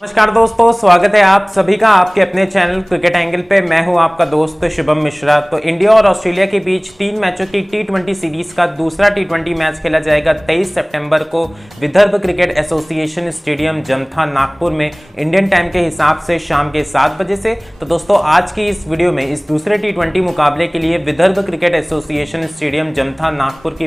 नमस्कार दोस्तों, स्वागत है आप सभी का आपके अपने चैनल क्रिकेट एंगल पे। मैं हूँ आपका दोस्त शुभम मिश्रा। तो इंडिया और ऑस्ट्रेलिया के बीच तीन मैचों की टी सीरीज़ का दूसरा टी मैच खेला जाएगा 23 सितंबर को Vidarbha cricket association stadium Jamtha Nagpur में इंडियन टाइम के हिसाब से शाम के सात बजे से। तो दोस्तों, आज की इस वीडियो में इस दूसरे टी मुकाबले के लिए Vidarbha cricket association stadium Jamtha Nagpur की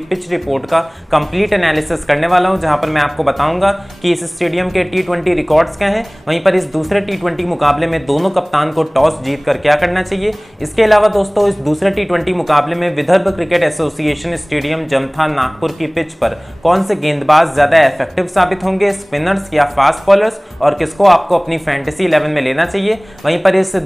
पिच रिपोर्ट का कंप्लीट एनालिसिस करने वाला हूँ, जहाँ पर मैं आपको बताऊँगा कि इस स्टेडियम के टी रिकॉर्ड्स क्या हैं वहीं पर इस दूसरे टी मुकाबले में दोनों कप्तान को टॉस जीत कर क्या करना चाहिए? इसके अलावा दोस्तों, इस दूसरे टी मुकाबले में Vidarbha cricket association stadium Jamtha Nagpur की पिच पर कौन से गेंदबाज ज़्यादा इफ़ेक्टिव साबित होंगे? स्पिनर्स या फास्ट बॉलर्स और किसको आपको अपनी फैंटेसी इलेवन में लेना चाहिए? वहीं पर इस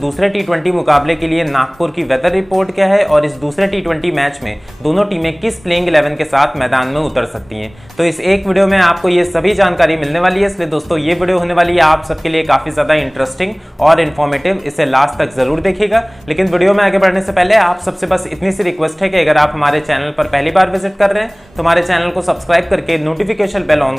दूसरे टी मुकाबले के लिए नागपुर की वेदर रिपोर्ट क्या है? और इस दूसरे टी मैच में दोनों टीमें किस प्लेइंग इलेवन के साथ मैदान में उतर सकती हैं? तो इस एक वीडियो में आपको ये सभी जानकारी मिलने वाली है। इसलिए दोस्तों, ये वीडियो होने वाली है आप सबके लिए काफ़ी ज़्यादा इंटरेस्टिंग और इन्फॉर्मेटिव इसे लास्ट तक ज़रूर देखिएगा। लेकिन वीडियो में आगे बढ़ने से पहले आप सबसे बस इतनी सी रिक्वेस्ट है कि अगर आप हमारे चैनल पर पहली बार विज़िट कर रहे हैं तो हमारे चैनल को सब्सक्राइब करके नोटिफिकेशन बेल ऑन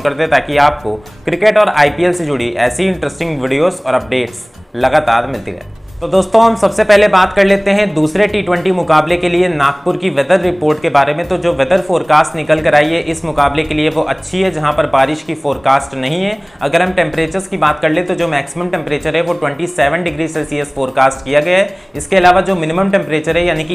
कर दे ताकि आपको क्रिकेट और आईपीएल से जुड़ी ऐसी इंटरेस्टिंग वीडियोस और अपडेट्स लगातार मिलती रहे। तो दोस्तों, हम सबसे पहले बात कर लेते हैं दूसरे टी मुकाबले के लिए नागपुर की वेदर रिपोर्ट के बारे में। तो जो वेदर फोरकास्ट निकल कर आई है, इस मुकाबले के लिए वो अच्छी है, जहाँ पर बारिश की फोरकास्ट नहीं है। अगर हम टेम्परेचर्स की बात कर ले तो जो मैक्सिमम टेम्परेचर है, वो 27 डिग्री सेल्सियस फोरकास्ट किया गया है। इसके अलावा जो मिनिमम टेम्परेचर है, यानी कि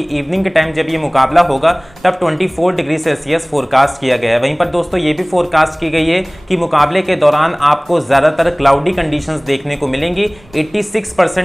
इवनिंग के टाइम जब ये मुकाबला होगा, तब ट्वेंटी डिग्री सेल्सियस फोरकास्ट किया गया है। वहीं पर दोस्तों, ये भी फोरकास्ट की गई है कि मुकाबले के दौरान आपको ज़्यादातर क्लाउडी कंडीशन देखने को मिलेंगी। एट्टी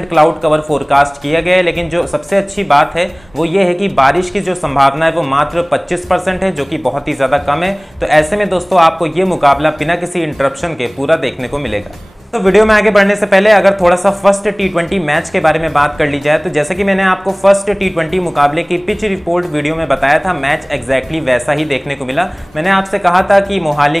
क्लाउड कवर फोरकास्ट किया गया है, लेकिन जो सबसे अच्छी बात है, वो ये है कि बारिश की जो संभावना है, वो मात्र 25 परसेंट है, जो कि बहुत ही ज़्यादा कम है। तो ऐसे में दोस्तों, आपको ये मुकाबला बिना किसी इंटरप्शन के पूरा देखने को मिलेगा। तो वीडियो में आगे बढ़ने से पहले अगर थोड़ा सा फ़र्स्ट टी ट्वेंटी मैच के बारे में बात कर ली जाए तो जैसे कि मैंने आपको फ़र्स्ट टी ट्वेंटी मुकाबले की पिच रिपोर्ट वीडियो में बताया था मैच एग्जैक्टली वैसा ही देखने को मिला। मैंने आपसे कहा था कि मोहाली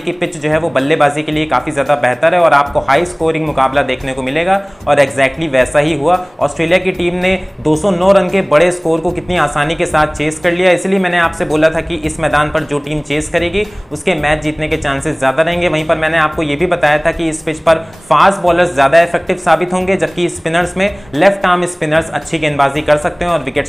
की पिच जो है वो बल्लेबाजी के लिए काफ़ी ज़्यादा बेहतर है और आपको हाई स्कोरिंग मुकाबला देखने को मिलेगा और एग्जैक्टली वैसा ही हुआ। ऑस्ट्रेलिया की टीम ने 209 रन के बड़े स्कोर को कितनी आसानी के साथ चेस कर लिया। इसलिए मैंने आपसे बोला था कि इस मैदान पर जो टीम चेस करेगी, उसके मैच जीतने के चांसेस ज़्यादा रहेंगे। वहीं पर मैंने आपको ये भी बताया था कि इस पिच पर फास्ट बॉलर्स ज़्यादा इफ़ेक्टिव साबित होंगे, जबकि स्पिनर्स में लेफ़्ट आर्म स्पिनर्स अच्छी गेंदबाजी कर सकते हैं और विकेट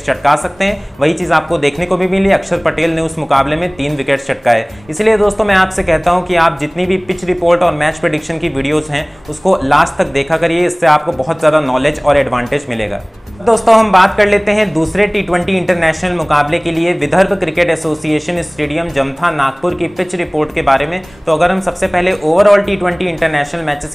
चटका सकते हैं। वही चीज़ आपको देखने को भी मिली, अक्षर पटेल ने उस मुकाबले में तीन विकेट चटकाए। इसलिए दोस्तों, मैं आपसे कहता हूँ कि आप जितनी भी पिच रिपोर्ट और मैच प्रडिक्शन की वीडियोज़ हैं, उसको लास्ट तक देखा करिए, इससे आपको बहुत ज़्यादा नॉलेज और एडवांटेज मिलेगा। दोस्तों, हम बात कर लेते हैं दूसरे टी इंटरनेशनल मुकाबले के लिए Vidarbha cricket association stadium Jamtha Nagpur की पिच रिपोर्ट के बारे में। तो अगर हम सबसे पहले overall T twenty international matches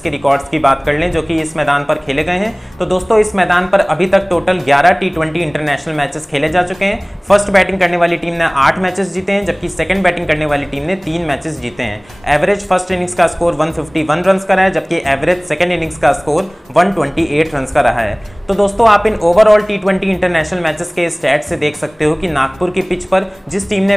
के रिकॉर्ड्स की बात कर लें, जो कि इस मैदान पर खेले गए हैं। तो दोस्तों, इस मैदान पर अभी तक टोटल 11 टी इंटरनेशनल मैचेस खेले जा चुके हैं। फ़र्स्ट बैटिंग करने वाली टीम ने आठ मैचेस जीते हैं, जबकि सेकंड बैटिंग करने वाली टीम ने तीन मैचेस जीते हैं। एवरेज फ़र्स्ट इनिंग्स का स्कोर 151 रन का रहा है, जबकि एवरेज सेकंड इनिंग्स का स्कोर 128 रन का रहा है। तो दोस्तों, आप इन overall T twenty international matches के स्टैट से देख सकते हो कि नागपुर की पिच पर जिस टीम ने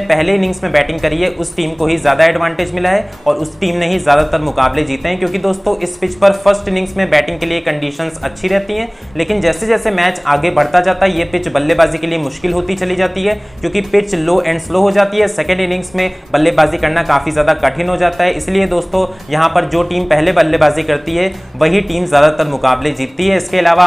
पहले इनिंग्स में बैटिंग करी है, उस टीम को ही ज़्यादा एडवांटेज मिला है और उस टीम ने ही ज़्यादातर मुकाबले जीते हैं। क्योंकि दोस्तों, इस पिच पर फ़र्स्ट इनिंग्स में बैटिंग के लिए कंडीशन अच्छी रहती हैं, लेकिन जैसे जैसे मैच आगे बढ़ता जाता है, ये पिच बल्लेबाजी के लिए मुश्किल होती चली जाती है, क्योंकि पिच लो एंड स्लो हो जाती है। सेकेंड इनिंग्स में बल्लेबाजी करना काफ़ी ज़्यादा कठिन हो जाता है। इसलिए दोस्तों, यहाँ पर जो टीम पहले बल्लेबाजी करती है, वही टीम ज़्यादातर मुकाबले जीतती है। इसके अलावा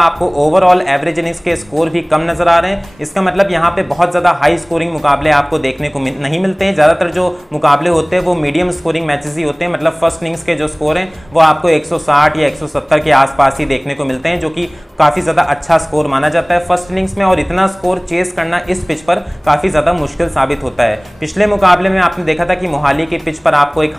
आपको ओवरऑल एवरेज इनिंग्स के स्कोर भी कम नज़र आ रहे हैं। इसका मतलब यहाँ पे बहुत ज़्यादा हाई स्कोरिंग मुकाबले आपको देखने को नहीं मिलते हैं। ज़्यादातर जो मुकाबले होते हैं वो मीडियम स्कोरिंग मैचेस ही होते हैं। मतलब फ़र्स्ट इनिंग्स के जो स्कोर हैं, वो आपको 160 या 170 के आसपास ही देखने को मिलते हैं, जो कि काफ़ी ज़्यादा अच्छा स्कोर माना जाता है फ़र्स्ट इनिंग्स में। और इतना स्कोर चेस करना इस पिच पर काफ़ी ज़्यादा मुश्किल साबित होता है। पिछले मुकाबले में आपने देखा था कि मोहाली के पिच पर आपको एक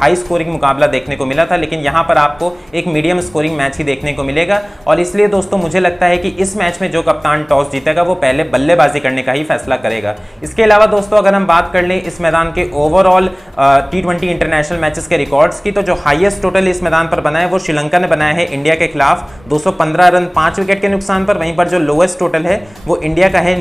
हाई स्कोरिंग मुकाबला देखने को मिला था, लेकिन यहाँ पर आपको एक मीडियम स्कोरिंग मैच ही देखने को मिलेगा। और इसलिए दोस्तों, मुझे लगता है कि इस मैच में जो कप्तान टॉस जीतेगा, वो पहले बल्लेबाजी करने का ही फैसला करेगा। इसके अलावा दोस्तों, अगर हम बात कर लें इस मैदान के ओवरऑल टी इंटरनेशनल मैचेस के रिकॉर्ड्स की तो जो हाईएस्ट टोटल इस मैदान पर बनाया है, वो श्रीलंका ने बनाया है इंडिया के खिलाफ। 215 रन, पाँच विकेट के नुकसान पर, वहीं पर जो लोएस्ट टोटल है, वो इंडिया का है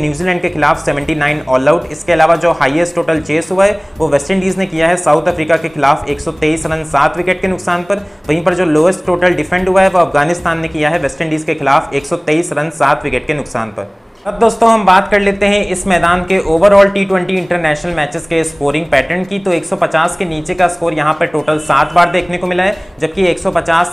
न्यूजीलैंड के खिलाफ 79 ऑल आउट इसके अलावा जो हाईएस्ट टोटल चेस हुआ है, वो वेस्ट इंडीज ने किया है साउथ अफ्रीका के खिलाफ 123 रन, सात विकेट के नुकसान पर। वहीं पर जो लोएस्ट टोटल डिफेंड हुआ है, वो अफ़गानिस्तान ने किया है वेस्ट इंडीज के खिलाफ 123 रन, सात विकेट के नुकसान पर। अब दोस्तों, हम बात कर लेते हैं इस मैदान के overall T twenty international matches के स्कोरिंग पैटर्न की। तो 150 के नीचे का स्कोर यहाँ पर टोटल सात बार देखने को मिला है, जबकि 150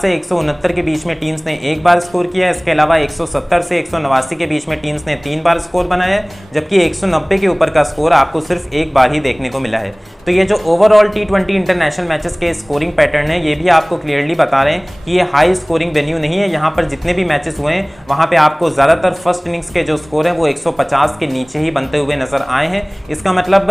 से एक सौ उनहत्तर के बीच में टीम्स ने एक बार स्कोर किया है। इसके अलावा 170 से एक सौ नवासी के बीच में टीम्स ने तीन बार स्कोर बनाया है, जबकि 190 के ऊपर का स्कोर आपको सिर्फ़ एक बार ही देखने को मिला है। तो ये जो overall T twenty international matches के स्कोरिंग पैटर्न है, ये भी आपको क्लियरली बता रहे हैं कि ये हाई स्कोरिंग वेन्यू नहीं है। यहाँ पर जितने भी मैचेस हुए हैं, वहाँ पे आपको ज़्यादातर फ़र्स्ट इनिंग्स के जो स्कोर है, वो 150 के नीचे ही बनते हुए नज़र आए हैं। इसका मतलब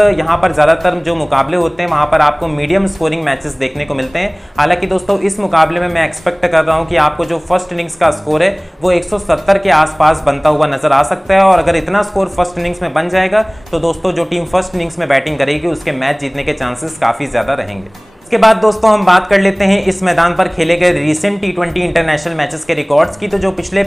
यहाँ पर ज़्यादातर जो मुकाबले होते हैं, वहाँ पर आपको मीडियम स्कोरिंग मैचेस देखने को मिलते हैं। हालाँकि दोस्तों, इस मुकाबले में मैं एक्सपेक्ट कर रहा हूँ कि आपको जो फ़र्स्ट इनिंग्स का स्कोर है, वो एक सौ सत्तर के आसपास बनता हुआ नज़र आ सकता है। और अगर इतना स्कोर फ़र्स्ट इनिंग्स में बन जाएगा तो दोस्तों, जो टीम फ़र्स्ट इनिंग्स में बैटिंग करेगी, उसके मैच जीतने के चांसेस काफ़ी ज़्यादा रहेंगे। इसके बाद दोस्तों हम बात कर लेते हैं इस मैदान पर खेले गए recent T twenty international matches के रिकॉर्ड्स की। तो जो पिछले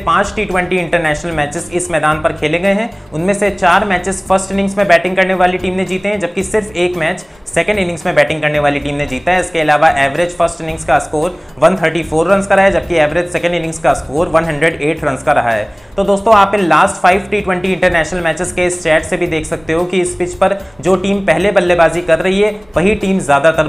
पाँच टी ट्वेंटी इंटरनेशनल मैचेस इस मैदान पर खेले गए हैं, उनमें से चार मैचेस फ़र्स्ट इनिंग्स में बैटिंग करने वाली टीम ने जीते हैं, जबकि सिर्फ़ एक मैच सेकेंड इनिंग्स में बैटिंग करने वाली टीम ने जीता है। इसके अलावा एवरेज फ़र्स्ट इनिंग्स का स्कोर 134 रन का रहा है, जबकि एवरेज सेकेंड इनिंग्स का स्कोर 108 रन का रहा है। तो दोस्तों, आप इन last five T twenty international matches के स्टैट से भी देख सकते हो कि इस पिच पर जो टीम पहले बल्लेबाजी कर रही है, वही टीम ज़्यादातर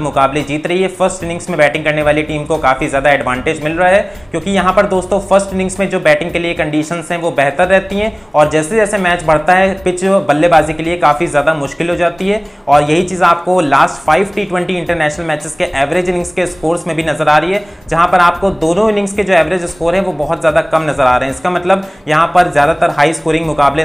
मुकाबले जीत रही है। फ़र्स्ट इनिंग्स में बैटिंग करने वाली टीम को काफ़ी ज़्यादा एडवांटेज मिल रहा है, क्योंकि यहाँ पर दोस्तों फ़र्स्ट इनिंग्स में जो बैटिंग के लिए कंडीशन है, वो बेहतर रहती है और जैसे जैसे मैच बढ़ता है पिच बल्लेबाजी के लिए काफ़ी ज़्यादा मुश्किल हो जाती है। और यही चीज़ आपको last five T twenty international matches के एवरेज इनिंग्स के स्कोर्स में भी नज़र आ रही है, जहाँ पर आपको दोनों इनिंग्स के जो एवरेज स्कोर है, वो बहुत ज़्यादा कम नज़र आ रहे हैं। इसका मतलब यहाँ पर ज़्यादातर हाई स्कोरिंग मुकाबले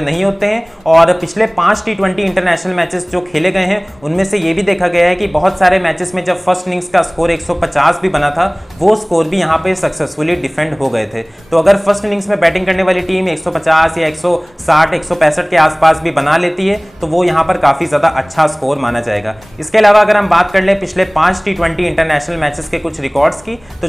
नहीं होते हैं और पिछले पाँच टी इंटरनेशनल मैचेस जो खेले गए हैं, उनमें से ये भी देखा गया है कि बहुत सारे मैचेस में जब फ़र्स्ट इनिंग्स का स्कोर 150 भी बना था, वो स्कोर भी यहाँ पे सक्सेसफुली डिफेंड हो गए थे। तो अगर फ़र्स्ट इनिंग्स में बैटिंग करने वाली टीम 150 या 160 165 के आसपास भी बना लेती है तो वो यहाँ पर काफ़ी ज़्यादा अच्छा स्कोर माना जाएगा। इसके अलावा अगर हम बात कर ले पिछले पाँच टी इंटरनेशनल मैचेस के कुछ रिकॉर्ड्स की तो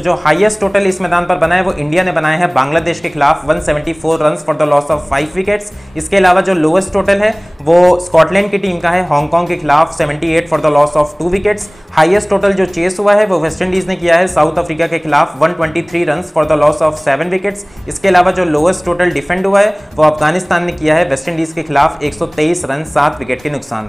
जो हाईएस्ट टोटल इस मैदान पर बना है, वो इंडिया ने बनाया है, बांग्लादेश के खिलाफ 174 run for the loss of five wickets इसके अलावा जो लोएस्ट टोटल है, वो स्कॉटलैंड की टीम का है हांगकॉन्ग के खिलाफ 78 for the loss of two wickets highest total जो चेस हुआ है, वो वेस्ट इंडीज ने किया है साउथ अफ्रीका के खिलाफ 123 run for the loss of seven wickets इसके अलावा जो लोएस्ट टोटल डिफेंड हुआ है, वो अफ़गानिस्तान ने किया है वेस्ट इंडीज के खिलाफ 123 रन सात विकेट के नुकसान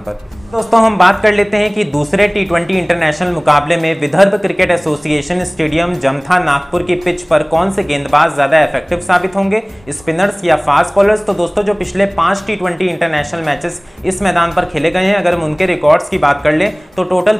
पर। दोस्तों, हम बात कर लेते हैं कि दूसरे टी ट्वेंटी इंटरनेशनल मुकाबले में Vidarbha cricket association stadium Jamtha Nagpur की पिच पर कौन से गेंदबाज ज़्यादा इफ़ेक्टिव साबित होंगे? स्पिनर्स या फास्ट बॉलर्स तो दोस्तों, जो पिछले पाँच टी ट्वेंटी इंटरनेशनल मैचेस इस मैदान पर खेले गए हैं, अगर हम उनके रिकॉर्ड्स की बात कर ले तो टोटल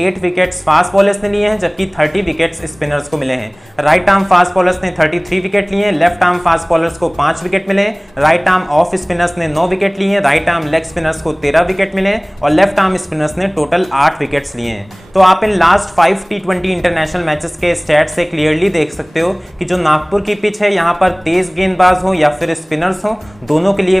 38 विकेट्स फास्ट बॉलर्स ने लिए हैं, जबकि 30 विकेट्स स्पिनर्स को मिले हैं। राइट आर्म फास्ट बॉलर्स ने 33 विकेट लिए हैं लेफ़्ट आर्म फास्ट बॉलर्स को पाँच विकेट मिले राइट आर्म ऑफ़ स्पिनर्स ने नौ विकेट लिए राइट आर्म लेग स्पिनर्स को तेरह विकेट मिले और लेफ़्ट आर्म स्पिनर्स ने टोटल आठ विकेट्स लिए हैं। तो आप इन last five T twenty international matches के स्टैट से क्लियरली देख सकते हो कि जो नागपुर की पिच है, यहाँ पर तेज गेंदबाज हो या फिर स्पिनर्स हो, दोनों के लिए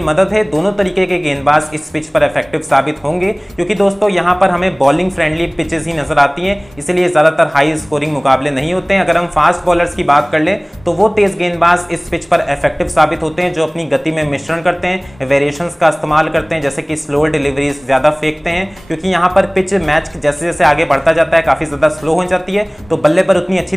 मदद है, दोनों तरीके के गेंदबाज इस पिच पर इफ़ेक्टिव साबित होंगे। क्योंकि दोस्तों, यहाँ पर हमें बॉलिंग फ्रेंडली पिचेस ही नज़र आती हैं, इसलिए ज़्यादातर हाई स्कोरिंग मुकाबले नहीं होते हैं। अगर हम फास्ट बॉलर्स की बात कर ले तो वो तेज गेंदबाज इस पिच पर इफ़ेक्टिव साबित होते हैं, जो अपनी गति में मिश्रण करते हैं वेरिएशन का इस्तेमाल करते हैं, जैसे कि स्लोअर डिलीवरीज ज़्यादा फेंकते हैं, क्योंकि यहाँ पर पिच मैच जैसे जैसे आगे बढ़ता जाता है, काफ़ी ज़्यादा स्लो हो जाती है तो बल्ले पर उतनी अच्छी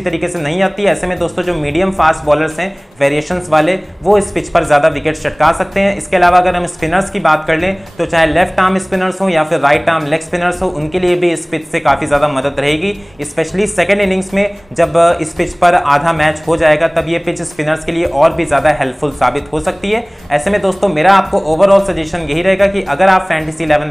तरीके से नहीं आती ऐसे में दोस्तों, जो मीडियम फास्ट बॉलर्स हैं वेरिएशंस वाले, वो इस पिच पर ज़्यादा विकेट चटका सकते हैं। इसके अलावा अगर हम स्पिनर्स की बात कर लें तो चाहे लेफ़्ट आर्म स्पिनर्स हो या फिर राइट आर्म लेग स्पिनर्स हो, उनके लिए भी इस पिच से काफ़ी ज़्यादा मदद रहेगी स्पेशली सेकेंड इनिंग्स में जब इस पिच पर आधा मैच हो जाएगा, तब ये पिच स्पिनर्स के लिए और भी ज़्यादा हेल्पफुल साबित हो सकती है। ऐसे में दोस्तों, मेरा आपको ओवरऑल सजेशन यही रहेगा कि अगर आप फैंटेसी इलेवन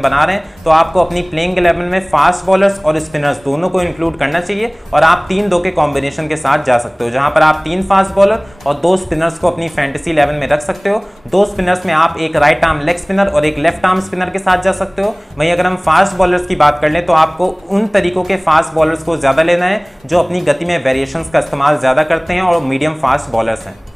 बना रहे हैं तो आपको अपनी प्लेइंग इलेवन में फास्ट बॉलर्स और स्पिनर्स दोनों को इंक्लूड करना चाहिए और आप तीन दो के कॉम्बिनेशन के साथ जा सकते हो, जहाँ पर आप तीन फास्ट बॉलर और दो स्पिनर्स को अपनी फैंटेसी इलेवन में रख सकते हो। दो स्पिनर्स में आप एक राइट आर्म लेग स्पिनर और एक लेफ़्ट आर्म स्पिनर के साथ जा सकते हो। वहीं अगर हम फास्ट बॉलर्स की बात कर ले तो आपको उन तरीकों के फास्ट बॉलर्स को ज़्यादा लेना है, जो अपनी गति में वेरिएशन का इस्तेमाल ज़्यादा करते हैं और मीडियम फास्ट बॉलर्स हैं।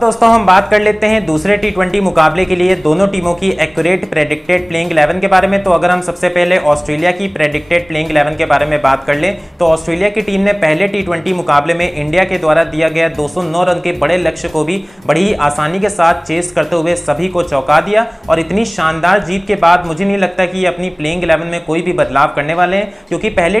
दोस्तों, हम बात कर लेते हैं दूसरे टी मुकाबले के लिए दोनों टीमों की एक्यूरेट प्रेडिक्टेड प्लेइंग 11 के बारे में। तो अगर हम सबसे पहले ऑस्ट्रेलिया की प्रेडिक्टेड प्लेइंग 11 के बारे में बात कर लें तो ऑस्ट्रेलिया की टीम ने पहले टी मुकाबले में इंडिया के द्वारा दिया गया 209 रन के बड़े लक्ष्य को भी बड़ी आसानी के साथ चेस करते हुए सभी को चौंका दिया। और इतनी शानदार जीत के बाद मुझे नहीं लगता कि अपनी प्लेइंग इलेवन में कोई भी बदलाव करने वाले हैं, क्योंकि पहले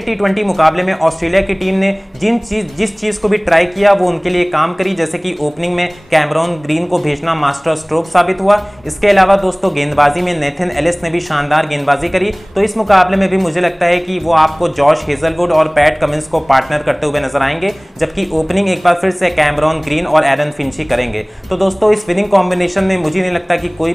टी मुकाबले में ऑस्ट्रेलिया की टीम ने जिन चीज़, जिस चीज़ को भी ट्राई किया, वो उनके लिए काम करी। जैसे कि ओपनिंग में कैम कैमरॉन ग्रीन को भेजना मास्टर स्ट्रोक साबित हुआ। इसके अलावा दोस्तों, गेंदबाजी में नेथन एलिस ने भी शानदार गेंदबाजी करी। तो इस मुकाबले में भी मुझे लगता है कि वो आपको जॉश हेजलवुड और पैट कमिंस को पार्टनर करते हुए नज़र आएँगे, जबकि ओपनिंग एक बार फिर से कैमरॉन ग्रीन और एरन फिंची करेंगे। तो दोस्तों, इस विनिंग कॉम्बिनेशन में मुझे नहीं लगता कि कोई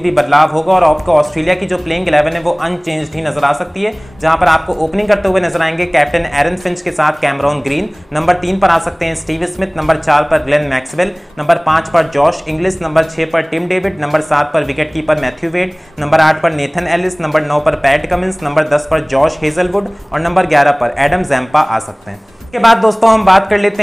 भी बदलाव होगा और आपको ऑस्ट्रेलिया की जो प्लेइंग इलेवन है, वो अनचेंज ही नज़र आ सकती है, जहाँ पर आपको ओपनिंग करते हुए नज़र आएँगे कैप्टन एरन फिंच के साथ कैमरॉन ग्रीन। नंबर तीन पर आ सकते हैं स्टीव स्मिथ, नंबर चार पर ग्लेन मैक्सवेल, नंबर पाँच पर जॉश, इंग्लिश नंबर छः पर टिम डेविड, नंबर सात पर wicket keeper Matthew Wade, number आठ पर नेथन एलिस, नंबर नौ पर पैट कमिंस, नंबर दस पर जॉश हेजलवुड और नंबर ग्यारह पर एडम जैम्पा आ सकते हैं। के बाद दोस्तों हम बात कर लेते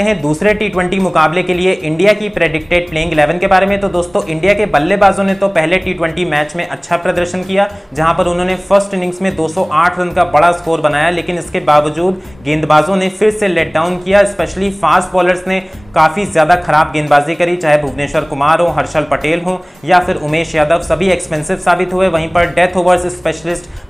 हैं दूसरे टी मुकाबले के लिए इंडिया की प्रेडिक्टेड प्लेइंग 11 के बारे में। तो दोस्तों, इंडिया के बल्लेबाजों ने तो पहले टी मैच में अच्छा प्रदर्शन किया, जहाँ पर उन्होंने फ़र्स्ट इनिंग्स में 208 रन का बड़ा स्कोर बनाया, लेकिन इसके बावजूद गेंदबाजों ने फिर से लेट डाउन किया। स्पेशली फास्ट बॉलर्स ने काफ़ी ज़्यादा खराब गेंदबाजी करी, चाहे भुवनेश्वर कुमार हो, हर्षल पटेल हो, या फिर उमेश यादव, सभी एक्सपेंसिव साबित हुए। वहीं पर death overs specialist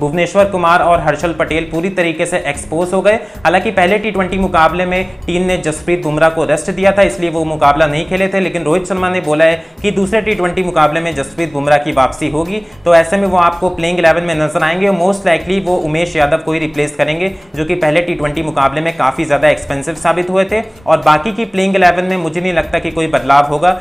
Bhuvneshwar Kumar और हर्षल पटेल पूरी तरीके से एक्सपोज हो गए। हालाँकि पहले टी मुकाबले में टीम ने जसप्रीत बुमराह को रेस्ट दिया था, इसलिए वो मुकाबला नहीं खेले थे, लेकिन रोहित शर्मा ने बोला है कि दूसरे टी मुकाबले में जसप्रीत बुमराह की वापसी होगी। तो ऐसे में वो आपको प्लेइंग इलेवन में नज़र आएँगे और मोस्ट लाइकली वो उमेश यादव को ही रिप्लेस करेंगे, जो कि पहले टी मुकाबले में काफ़ी ज़्यादा एक्सपेंसिव साबित हुए थे। और बाकी की प्लेइंग इलेवन में मुझे नहीं लगता कि कोई बदलाव होगा।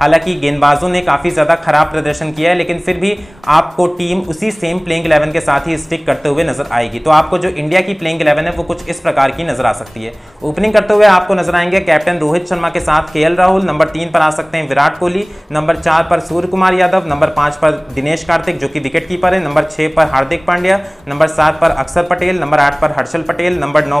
हालाँकि गेंदबाजों ने काफ़ी ज़्यादा खराब प्रदर्शन किया है, लेकिन फिर भी आपको टीम उसी सेम प्लेइंग इलेवन के साथ ही स्टिक करते हुए नज़र आएगी। तो आपको जो इंडिया की प्लेइंग इलेवन है, वो कुछ इस प्रकार की नज़र आ सकती है। ओपनिंग करते हुए आपको नज़र आएँगे कैप्टन रोहित शर्मा के साथ के राहुल नंबर तीन पर आ सकते हैं विराट कोहली नंबर चार पर सूर्य कुमार यादव नंबर पाँच पर दिनेश कार्तिक जो कि विकेट कीपर है नंबर छह पर हार्दिक पांड्या नंबर सात पर अक्षर पटेल नंबर आठ पर हर्षल पटेल नंबर नौ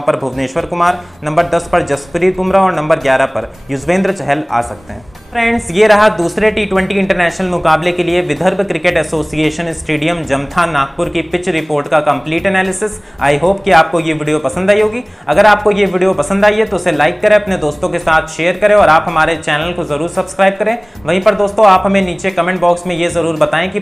पर भुवनेश्वर कुमार नंबर दस पर जसप्रीत बुमराह और नंबर ग्यारह पर युजवेंद्र चहल आ सकते हैं। फ्रेंड्स, ये रहा दूसरे टी ट्वेंटी इंटरनेशनल मुकाबले के लिए Vidarbha cricket association stadium, Jamtha Nagpur की पिच रिपोर्ट का कंप्लीट एनालिसिस आई होप कि आपको ये वीडियो पसंद आई होगी। अगर आपको ये वीडियो पसंद आई है तो उसे लाइक करें, अपने दोस्तों के साथ शेयर करें और आप हमारे चैनल को ज़रूर सब्सक्राइब करें। वहीं पर दोस्तों, आप हमें नीचे कमेंट बॉक्स में ये ज़रूर बताएँ कि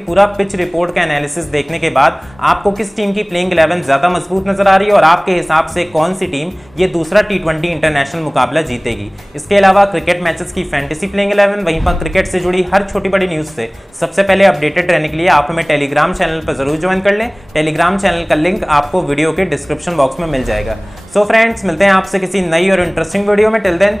पूरा पिच रिपोर्ट का एनालिसिस देखने के बाद आपको किस टीम की प्लेइंग इलेवन ज़्यादा मज़बूत नज़र आ रही है और आपके हिसाब से कौन सी टीम ये दूसरा टी इंटरनेशनल मुकाबला जीतेगी। इसके अलावा क्रिकेट मैचेस की फैंटेसी प्लेइंग इलेवन वहीं पर क्रिकेट से जुड़ी हर छोटी बड़ी न्यूज़ से। सबसे पहले अपडेटेड रहने के लिए आप हमें टेलीग्राम चैनल पर ज़रूर ज्वाइन कर लें। टेलीग्राम चैनल का लिंक आपको वीडियो के डिस्क्रिप्शन बॉक्स में मिल जाएगा। सो so फ्रेंड्स मिलते हैं आपसे किसी नई और इंटरेस्टिंग वीडियो में। Till then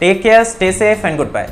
take care stay safe and good bye